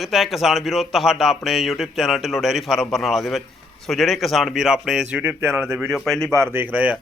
ਸਵਾਗਤ ਹੈ ਕਿਸਾਨ ਵੀਰੋ ਤੁਹਾਡਾ ਆਪਣੇ YouTube channel Dhillon dairy farm Barnala ਦੇ ਵਿੱਚ। ਸੋ ਜਿਹੜੇ ਕਿਸਾਨ ਵੀਰ ਆਪਣੇ ਇਸ YouTube ਚੈਨਲ ਤੇ ਵੀਡੀਓ ਪਹਿਲੀ ਵਾਰ ਦੇਖ ਰਹੇ ਆ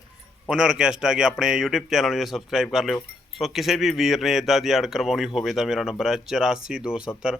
ਉਹਨਾਂ ਨੂੰ ਰਿਕਵੈਸਟ ਹੈ ਕਿ ਆਪਣੇ YouTube ਚੈਨਲ ਨੂੰ ਸਬਸਕ੍ਰਾਈਬ ਕਰ ਲਿਓ। ਸੋ ਕਿਸੇ ਵੀ ਵੀਰ ਨੇ ਇਦਾਂ ਦੀ ਐਡ ਕਰਵਾਉਣੀ ਹੋਵੇ ਤਾਂ ਮੇਰਾ ਨੰਬਰ ਹੈ 8427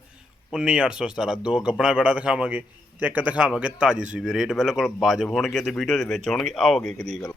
19817 ਦੋ ਗੱਬਣਾ ਬੜਾ ਦਿਖਾਵਾਂਗੇ ਤੇ ਇੱਕ ਦਿਖਾਵਾਂਗੇ ਤਾਜੀ ਸੂਈ ਰੇਟ ਬਿਲਕੁਲ ਵਾਜਬ ਹੋਣਗੇ ਤੇ ਵੀਡੀਓ ਦੇ ਵਿੱਚ ਹੋਣਗੇ। ਆਓਗੇ ਕਦੀ ਗੱਲ।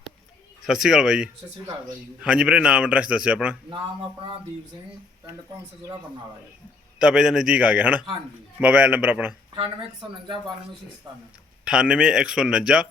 ਸਤਿ ਸ਼੍ਰੀ ਅਕਾਲ ਬਾਈ ਜੀ। ਸਤਿ ਸ਼੍ਰੀ ਅਕਾਲ ਬਾਈ ਜੀ। ਹਾਂਜੀ ਵੀਰੇ ਨਾਮ ਐਡਰੈਸ ਦੱਸਿਓ ਆਪਣਾ। ਨਾਮ ਆਪਣਾ ਦੀਪ ਸਿੰਘ ਪਿੰਡ ਕੌਂਸ ਜ਼ਿਲ੍ਹਾ ਬਰਨਾਲਾ ਜੀ। ਤਵੇ ਦੇ ਨਜ਼ਦੀਕ ਆ ਗਿਆ ਹਨਾ? ਹਾਂਜੀ। ਮੋਬਾਈਲ ਨੰਬਰ ਆਪਣਾ? 9149 98149 92197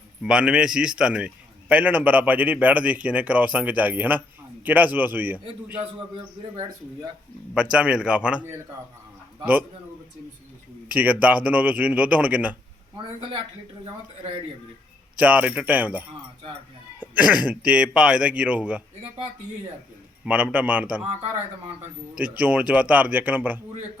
92097 ਪਹਿਲਾ ਨੰਬਰ ਆਪਾਂ ਜਿਹੜੀ ਬੈੜ ਦੇਖੀ ਨੇ ਕ੍ਰੋਸਿੰਗ ਚ ਆ ਗਈ ਹਨਾ? ਹਾਂਜੀ। ਕਿਹੜਾ ਸੂਆ ਸੂਈ ਆ? ਇਹ ਦੂਜਾ ਸੂਆ ਵੀਰੇ ਵੀਰੇ ਬੈਠ ਸੂਈ ਆ। ਬੱਚਾ ਮੇਲ ਕਾਫ ਹਨਾ? ਮੇਲ ਕਾਫ ਹਾਂ। ਦੋ- 10 ਦਿਨ ਹੋ ਗਏ ਬੱਚੇ ਨੂੰ ਸੂਈ ਸੂਈ ਠੀਕ ਹੈ 10 ਦਿਨ ਹੋ ਗਏ ਸੂਈ ਨੂੰ। ਦੁੱਧ ਹੁਣ ਕਿੰਨਾ? ਹੁਣ ਇਹ ਥੱਲੇ 8 ਲੀਟਰ ਜਾਵਾਂ ਰੈਡੀ ਆ ਵੀਰੇ। 4 ਲੀਟਰ ਟਾਈਮ ਦਾ। ਹਾਂ 4 ਕਿਲੋ ਤੇ ਭਾਅ ਇਹਦਾ ਕੀ ਰਹੂਗਾ? ਇਹਦਾ ਭਾ 30000 ਰੁਪਏ। ਮਾੜਾ ਮੋਟਾ ਮਾਨਤਨ ਹਾਂ ਘਰ ਆਏ ਤਾਂ ਮਾਨਤਾ ਜ਼ਰੂਰ ਤੇ। ਚੋਣ ਚਵਾ ਧਾਰ ਦੀ ਇੱਕ ਨੰਬਰ। ਪੂਰੀ ਇੱਕ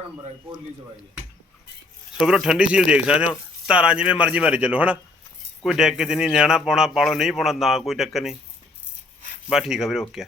ਨੰਬਰ ਹੈ ਪੋਲੀ ਜਵਾਈ ਹੈ। ਸੋ ਵੀਰੋ ਠੰਡੀ ਸੀਲ ਦੇਖ ਸਕਦੇ ਹੋ। ਧਾਰਾਂ ਜਿਵੇਂ ਮਰਜ਼ੀ ਮਾਰੀ ਚੱਲੋ ਹਨਾ? ਕੋਈ ਡੈਕ ਤੇ ਨਹੀਂ ਲੈਣਾ ਪਾਉਣਾ ਪਾਲੋ ਨਹੀਂ ਪਾਉਣਾ ਨਾ ਕੋਈ ਟੱਕਰ ਨਹੀਂ। ਬਸ ਠੀਕ ਆ ਵੀਰੇ ਓਕੇ ਆ।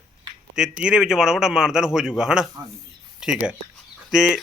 ਤੇ ਤੀਰੇ ਵਿੱਚ ਮਾੜਾ ਮੋਟਾ ਮਾਨਤਨ ਹੋ ਜਾਊਗਾ ਹਨਾ? ਹਾਂਜੀ। ਠੀਕ ਹੈ। ਤੇ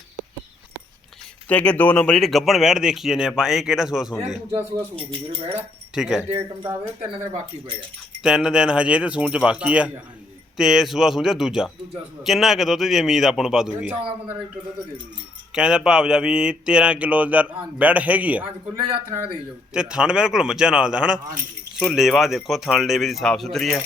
ਤੇ ਅੱਗੇ ਦੋ ਨੰਬਰ ਜਿਹੜੀ ਗੱਬਣ ਵੈੜ ਦੇਖੀ ਜਾਂਦੇ ਆਪਾਂ ਇਹ ਕਿਹੜਾ ਸੋਸ ਹੁੰਦੀ ਇਹ ਹੈ ਦੂਜਾ ਸੂਆ ਸੂ ਵੀ ਵੀਰੇ ਬੈਠ ਠੀਕ ਹੈ। ਡੇਟ ਮੁਤਾਬਕ ਤਿੰਨ ਦਿਨ ਬਾਕੀ ਪਏ ਆ। ਤਿੰਨ ਦਿਨ ਹਜੇ ਤੇ ਸੂਣ ਚ ਬਾਕੀ ਆ ਹਾਂਜੀ। ਤੇ ਸੂਆ ਸੂੰਦੇ ਦੂਜਾ। ਦੂਜਾ ਸੂਆ। ਕਿੰਨਾ ਕੁ ਦੁੱਧ ਦੀ ਉਮੀਦ ਆਪਾਂ ਨੂੰ ਪਾ ਦੂਗੀ 14 15 ਲੀਟਰ ਦੁੱਧ ਦੇ ਦੂਗੀ ਕਹਿੰਦਾ ਭਾਵ ਜਾ ਵੀ 13 ਕਿਲੋ ਦਾ। ਬੈਡ ਹੈਗੀ ਆ। ਹਾਂਜੀ ਖੁੱਲੇ ਹੱਥ ਨਾਲ ਦੇ ਜਾਓ। ਤੇ ਥਣ ਬਿਲਕੁਲ ਮੱਝਾਂ ਨਾਲ ਦਾ ਹਨਾ? ਹਾਂਜੀ। ਸੋ ਲੇਵਾ ਦੇਖੋ ਥਣ ਲੇਵੇ ਦੀ ਸਾਫ਼ ਸੁਥਰੀ ਆ।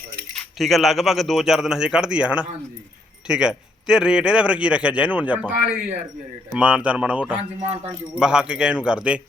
ਠੀਕ ਹੈ ਲਗਭਗ 2-4 ਦਿਨ ਹਜੇ ਕੱਢਦੀ ਆ ਹਨਾ? ਹਾਂਜੀ। ਠੀਕ ਹੈ ਤੇ ਰੇਟ ਇਹਦਾ ਫਿਰ ਕੀ ਰੱਖਿਆ ਜੇ ਆਪਾਂ? 45000 ਰੁਪਏ ਰੇਟ ਹੈ ਮਾਨਤਨ ਮਾੜਾ ਮੋਟਾ। ਹਾਂਜੀ ਮਾਨ ਤਾਂ ਜੂ ਬਹਾ ਕੇ ਕਿਸੇ ਨੂੰ ਕਰਦੇ।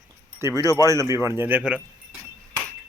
ਤੇ ਵੀਡੀਓ ਬਾਹਲੀ ਲੰਬੀ ਬਣ ਜਾਂਦੀ ਆ ਫਿਰ।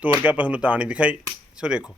ਤੋਰ ਕੇ ਆਪਾਂ ਤੁਹਾਨੂੰ ਤਾਂ ਨਹੀਂ ਦਿਖਾਈ। ਸੋ ਦੇਖੋ।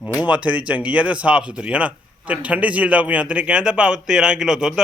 ਮੂੰਹ ਮਾਥੇ ਦੀ ਚੰਗੀ ਆ ਤੇ ਸਾਫ਼ ਸੁਥਰੀ ਹੈ ਨਾ ਤੇ ਠੰਡੀ ਸੀਲ ਦਾ ਕੋਈ ਅੰਤ ਨਹੀਂ ਕਹਿੰਦਾ ਭਾਵ 13 ਕਿਲੋ ਦੁੱਧ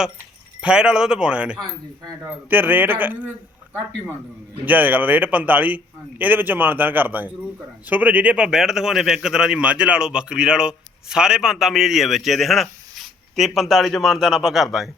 ਫੈਟ ਵਾਲਾ ਦੁੱਧ ਪਾਉਣਾ ਇਹਨੇ। ਹਾਂਜੀ ਫੈਂਟ ਵਾਲਾ ਦੁੱਧ। ਤੇ ਰੇਟ ਕ- ਗਰਮੀ ਵਿੱਚ ਘੱਟ ਹੀ ਮੰਗਦੇ ਹੁੰਦੇ। ਜਾਇਜ਼ ਗੱਲ ਰੇਟ 45 ਹਾਂਜੀ। ਇਹਦੇ ਵਿੱਚ ਮਾਨਤਨ ਕਰ ਦਾਂਗੇ। ਜ਼ਰੂਰ ਕਰਾਂਗੇ। ਸੋ ਵੀਰੇ ਜਿਹੜੀ ਆਪਾਂ ਬੈਡ ਦਿਖਾਉਣੇ ਪਏ ਇੱਕ ਤਰ੍ਹਾਂ ਦੀ ਮੱਝ ਲਾ ਲਓ ਬੱਕਰੀ ਲਾ ਲਓ ਸਾਰੇ ਭਾਂਤਾਂ ਮੇਲ ਹੀ ਆ ਵਿੱਚ ਇਹਦੇ ਹਨਾ? ਤੇ 45 ਚ ਆਪਾਂ ਕਰ ਦਾਂਗੇ।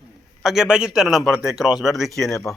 ਅੱਗੇ ਬਾਈ ਜੀ ਤਿੰਨ ਨੰਬਰ ਤੇ ਕ੍ਰਾਸ ਬੈਡ ਦੇਖੀਏ ਨੇ ਆਪਾਂ।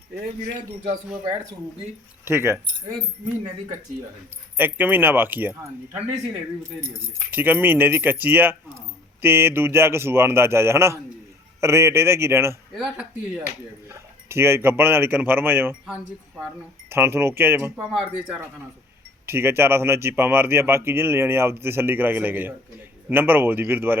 ਇਹ ਵੀਰੇ ਦੂਜਾ ਸੂਆ ਬੈਠ ਸੂਗੀ ਠੀਕ ਹੈ। ਇਹ ਮਹੀਨੇ ਦੀ ਕੱਚੀ ਆ ਇਹ। ਇੱਕ ਮਹੀਨਾ ਬਾਕੀ ਆ। ਹਾਂਜੀ ਠੰਡੀ ਸੀ ਨੇ ਵੀ ਬਥੇਰੀ ਆ ਵੀਰੇ। ਠੀਕ ਹੈ ਮਹੀਨੇ ਦੀ ਕੱਚੀ ਆ ਹਾਂ। ਤੇ ਦੂਜਾ ਕਸੂਆ ਅੰਦਾਜ਼ਾ ਜਾ ਹਨਾ? ਹਾਂਜੀ। ਰੇਟ ਇਹਦਾ ਕੀ ਰਹਿਣਾ? ਇਹਦਾ 38000 ਰੁਪਏ ਵੀਰੇ। ਠੀਕ ਹੈ ਗੱਬਣ ਵਾਲੀ ਕਨਫਰਮ ਆ ਜਾਵਾਂ ਹਾਂਜੀ ਫਾਰਨ ਥਣ ਥਣ ਓਕੇ ਆ ਜਾਵਾਂ ਚੀਪਾ ਮਾਰਦੀ ਚਾਰਾਂ ਥਾਂ ਤੋਂ। ਠੀਕ ਹੈ ਚਾਰਾ ਥਣਾ ਚੀਪਾ ਮਾਰਦੀ ਆ ਬਾਕੀ ਜਿਹਨੇ ਲੈਣੀ ਆਪਦੀ ਤਸੱਲੀ ਕਰਾ ਕੇ ਲੈ ਕੇ ਜਾ ਕਰਕੇ ਲੈ ਕੇ ਨੰਬਰ ਬੋਲ ਦੀ ਵੀਰ ਦੁਬਾਰੇ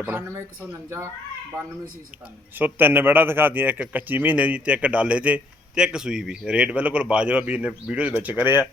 ਆਪਣਾ। 9149 9297 ਸੋ ਤਿੰਨ ਬੜਾ ਦਿਖਾਦੀਆਂ ਇੱਕ ਕੱਚੀ ਮਹੀਨੇ ਦੀ ਤੇ ਇੱਕ ਡਾਲੇ ਤੇ। ਤੇ ਇੱਕ ਸੂਈ ਵੀ, ਰੇਟ ਬਿਲਕੁਲ ਬਾਜਵਾ ਵੀਰ ਨੇ ਵੀਡੀਓ ਦੇ ਵਿੱਚ ਕਰਿਆ।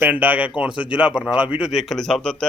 ਪਿੰਡ ਆ ਗਿਆ ਕੌਣਸ ਜ਼ਿਲ੍ਹਾ ਬਰਨਾਲਾ, ਵੀਡੀਓ ਦੇਖਣ ਲਈ ਸਭ ਤੋਂ